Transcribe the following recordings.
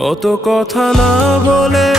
কত কথা না বলে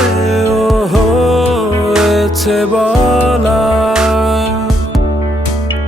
ও হয়েছে বলা।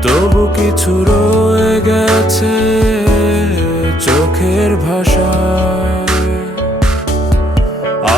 তবু কিছু রয়ে গেছে চোখের ভাষা।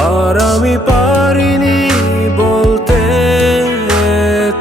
আর আমি পারিনি বলতে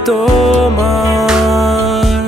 তোমার।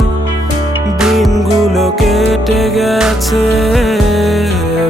দিনগুলো কেটে গেছে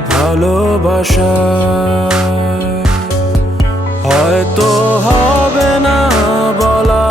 ভালোবাসা। হয়তো হবে না বলা।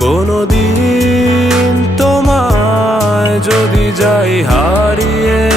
কোনো দিন তোমায় যদি যাই হারিয়ে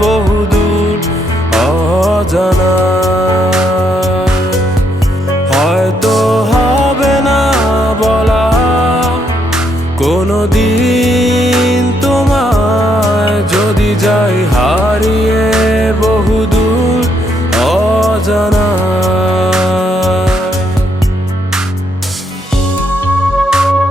বহুদূর অজানা। হয়তো হবে না বলা। কোনো দিন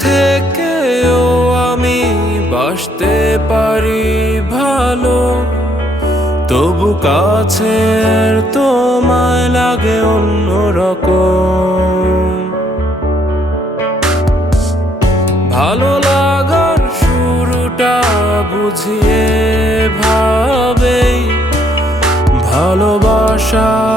থেকেও আমি বাসতে পারি ভালো। তবু কাছে তোমায় লাগে অন্য রকম ভালো লাগার শুরুটা বুঝিয়ে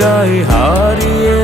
যদি যাই হারিয়ে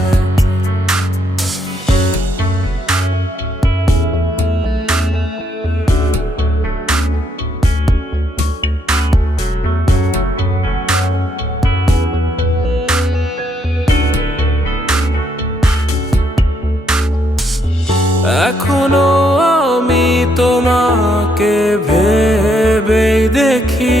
এখনও আমি তোমাকে ভেবেই দেখি।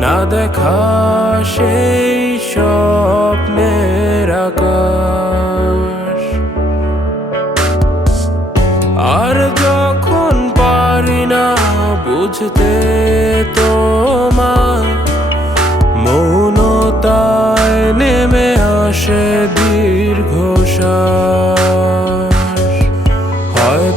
না দেখা সেই স্বপ্নের আকাশ। আর যখন পারি না বুঝতে তোমার মৌনতায় নেমে আসে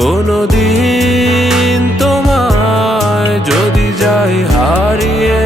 কোনো দিন তোমায় যদি যাই হারিয়ে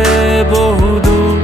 বহুদূর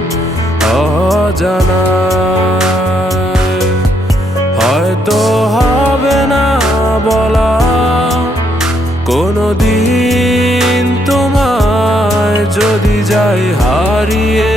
অজানা। হয়তো হবে না বলা। কোনো দিন তোমায় যদি যাই হারিয়ে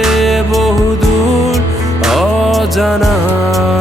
বহুদূর অজানা।